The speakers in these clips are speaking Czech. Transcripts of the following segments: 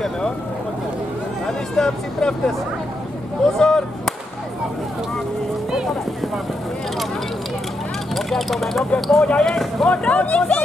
bokem, jo? Na místa a připravte se. Pozor! Dobře, Tome, dobře, pojď a jedь! Pojď, pojď, pojď!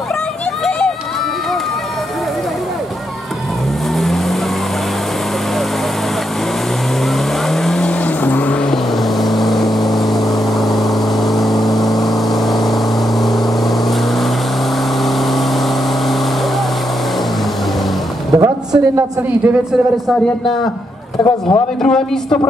21,991, tak vás hlavy druhé místo pro